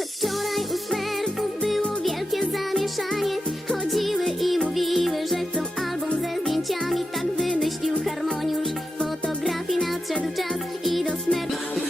Przedwczoraj u smerfów było wielkie zamieszanie. Chodziły i mówiły, że chcą album ze zdjęciami. Tak wymyślił harmoniusz Fotografii nadszedł czas i do smerfów.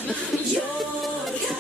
Jorka,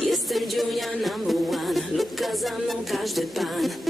jestem Dziunia number one Luka za mną każdy pan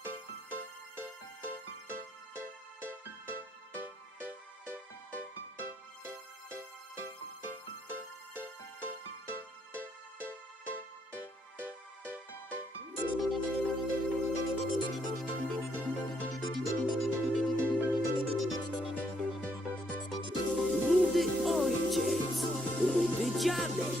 Rudy ojciec, rudy dziadek,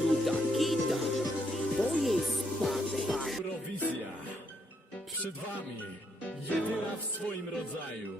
ruda kita, po jej spadek. Eurowizja. Przed wami jedyna w swoim rodzaju.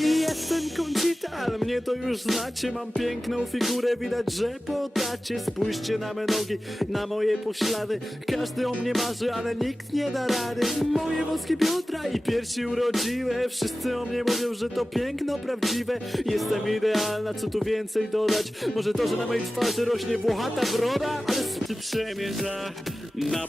Jestem Conchita, ale mnie to już znacie. Mam piękną figurę, widać, że podacie. Spójrzcie na me nogi, na moje poślady. Każdy o mnie marzy, ale nikt nie da rady. Moje włoskie biodra i piersi urodziłe. Wszyscy o mnie mówią, że to piękno prawdziwe. Jestem idealna, co tu więcej dodać? Może to, że na mojej twarzy rośnie włochata broda, ale przemierza na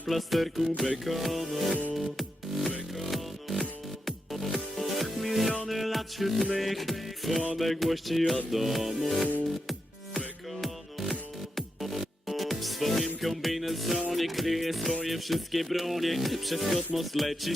plasterku. Bekonu. Świetlnych w odległości od domu. W swoim kombinezonie kryje swoje wszystkie bronie. Przez kosmos leci,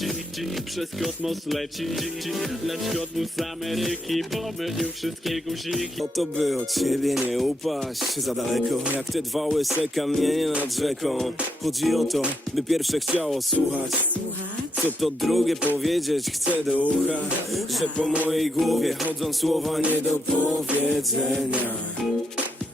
przez kosmos leci Lecz kosmos z Ameryki pomylił wszystkie guziki. O to by od siebie nie upaść za daleko Jak te dwa łyse kamienie nad rzeką. Chodzi o to, by pierwsze chciało słuchać Co to drugie powiedzieć chce do ucha Że po mojej głowie chodzą słowa nie do powiedzenia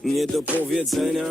Nie do powiedzenia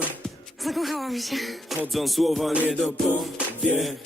Zakochałam się. Chodzą słowa nie do powiedzenia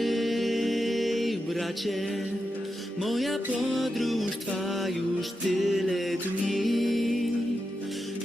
Ej, bracie, moja podróż trwa już tyle dni.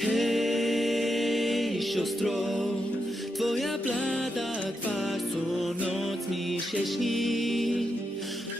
Hej, siostro, twoja blada twarz noc mi się śni.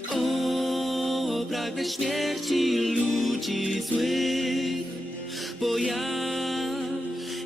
O, pragnę śmierci ludzi złych Bo ja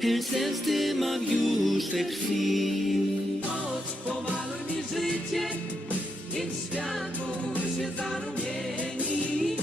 chęć ty mam już we krwi. Noc pomaluj mi życie Niech światło się zarumieni.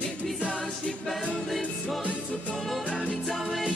Niech mi zaśni w pełnym słońcu Kolorami całej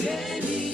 ziemi.